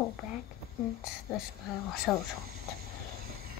go back into the Smile household.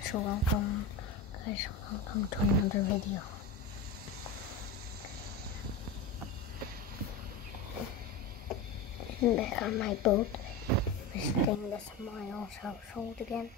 So welcome guys, welcome to another video. Back on my boat, visiting the Smiles household again.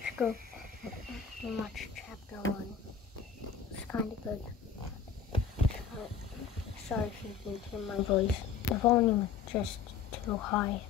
Let's go watch chapter one. It's kind of good. Sorry if you can hear my voice. The volume is just too high.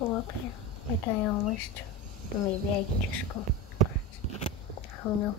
Go up here like I always do. But maybe I can just go. I don't know.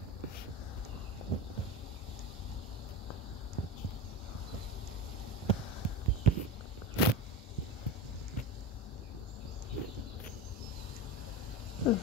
Hmm.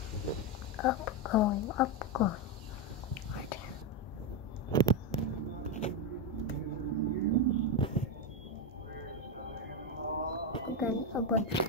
Up, going, up, going. Right. Then a bunch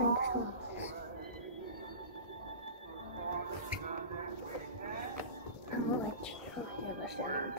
trying to show this. I'm gonna let you hear the sound.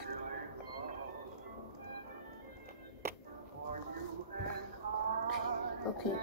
Okay.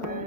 I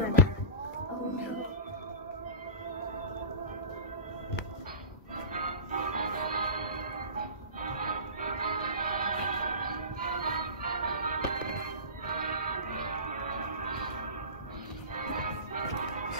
Oh no.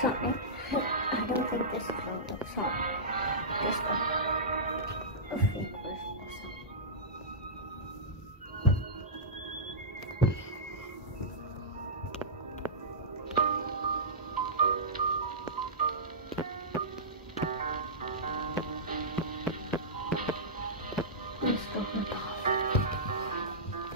Sorry. I don't think this is to sorry. Just a,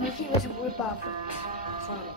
Maybe it was a ripoff of Sonic.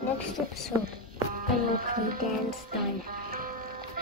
Next episode, I will play Dan Steiner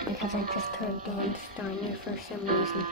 because I just heard Dan Steiner for some reason.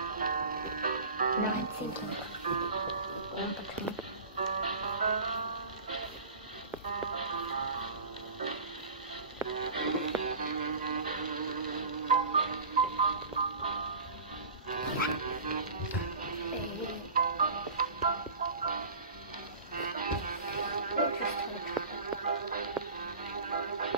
Now I'm thinking,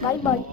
Bye bye.